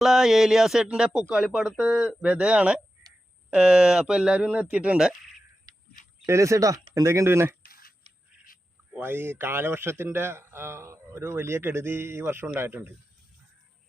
ഉള്ള ഏലിയാസേട്ടിന്റെ പൊക്കാളിപ്പാടത്ത് വിതയാണ്. അപ്പൊ എല്ലാരും ഇന്ന് എത്തിയിട്ടുണ്ട്. ഏലിയാസേട്ടാ എന്തൊക്കെയുണ്ട് പിന്നെ? ഈ കാലവർഷത്തിന്റെ ഒരു വലിയ കെടുതി ഈ വർഷം ഉണ്ടായിട്ടുണ്ട്.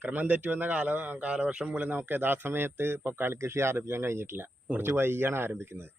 ക്രമം തെറ്റി വന്ന കാല കാലവർഷം മൂലം നമുക്ക് യഥാസമയത്ത് പൊക്കാളി കൃഷി ആരംഭിക്കാൻ കഴിഞ്ഞിട്ടില്ല. കുറച്ച് വൈകിയാണ് ആരംഭിക്കുന്നത്.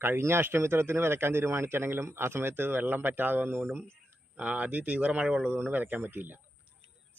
കഴിഞ്ഞ അഷ്ടമിത്രത്തിന് വിതയ്ക്കാൻ തീരുമാനിച്ചാണെങ്കിലും ആ സമയത്ത് വെള്ളം പറ്റാതെ വന്നുകൊണ്ടും അതിതീവ്ര മഴ ഉള്ളതുകൊണ്ട് വിതയ്ക്കാൻ പറ്റിയില്ല.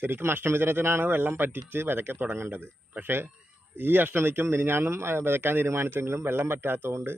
ശരിക്കും അഷ്ടമിത്രത്തിനാണ് വെള്ളം പറ്റിച്ച് വിതയ്ക്കാൻ തുടങ്ങേണ്ടത്. പക്ഷേ ഈ അഷ്ടമിക്കും മിനിഞ്ഞാന്നും വിതയ്ക്കാൻ തീരുമാനിച്ചെങ്കിലും വെള്ളം പറ്റാത്തതുകൊണ്ട്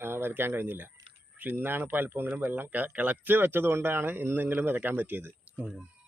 വരയ്ക്കാൻ വിതയ്ക്കാൻ കഴിഞ്ഞില്ല. പക്ഷെ ഇന്നാണ് ഇപ്പോൾ അല്പമെങ്കിലും വെള്ളം കിളച്ച് വെച്ചതുകൊണ്ടാണ് ഇന്നെങ്കിലും വിതയ്ക്കാൻ പറ്റിയത്.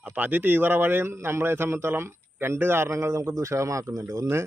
അപ്പോൾ അതിതീവ്ര മഴയും നമ്മളെ സംബന്ധിച്ചോളം രണ്ട് കാരണങ്ങൾ നമുക്ക് ദുഷ്കരമാക്കുന്നുണ്ട് ഒന്ന്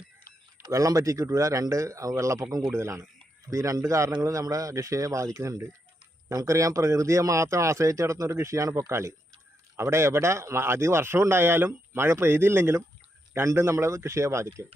വെള്ളം പറ്റി കിട്ടില്ല രണ്ട് വെള്ളപ്പൊക്കം കൂടുതലാണ്. ഈ രണ്ട് കാരണങ്ങളും നമ്മുടെ കൃഷിയെ ബാധിക്കുന്നുണ്ട്. നമുക്കറിയാം പ്രകൃതിയെ മാത്രം ആശ്രയിച്ച് നടത്തുന്ന ഒരു കൃഷിയാണ് പൊക്കാളി. അവിടെ എവിടെ മ- വർഷം ഉണ്ടായാലും മഴ പെയ്തില്ലെങ്കിലും രണ്ടും നമ്മളെ കൃഷിയെ ബാധിക്കും.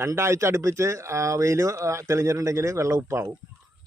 രണ്ടാഴ്ച അടുപ്പിച്ച് വെയിൽ തെളിഞ്ഞിട്ടുണ്ടെങ്കിൽ വെള്ളം ഉപ്പാവും.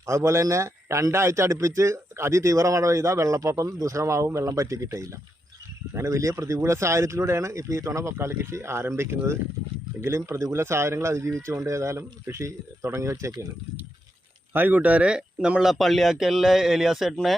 അതുപോലെ തന്നെ രണ്ടാഴ്ച അടുപ്പിച്ച് അതിതീവ്ര മഴ പെയ്താൽ വെള്ളപ്പൊക്കം ദുസ്സഹമാവും വെള്ളം പറ്റി കിട്ടയില്ല അങ്ങനെ വലിയ പ്രതികൂല സാഹചര്യത്തിലൂടെയാണ് ഇപ്പോൾ ഈ തവണ പൊക്കാളി കൃഷി ആരംഭിക്കുന്നത്. എങ്കിലും പ്രതികൂല സാഹചര്യങ്ങൾ അതിജീവിച്ചുകൊണ്ട് ഏതായാലും കൃഷി തുടങ്ങി വെച്ചേക്കാണ്. ഹായ് കൂട്ടുകാരെ നമ്മളെ പള്ളിയാക്കലിലെ ഏലിയാസേട്ടിനെ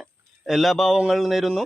എല്ലാ ഭാവങ്ങളിൽ നേരുന്നു.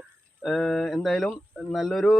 എന്തായാലും നല്ലൊരു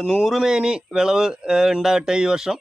നൂറുമേനി നൂറ് മേനി വിളവ് ഉണ്ടാകട്ടെ ഈ വർഷം.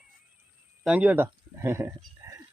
താങ്ക് യു ഏട്ടാ.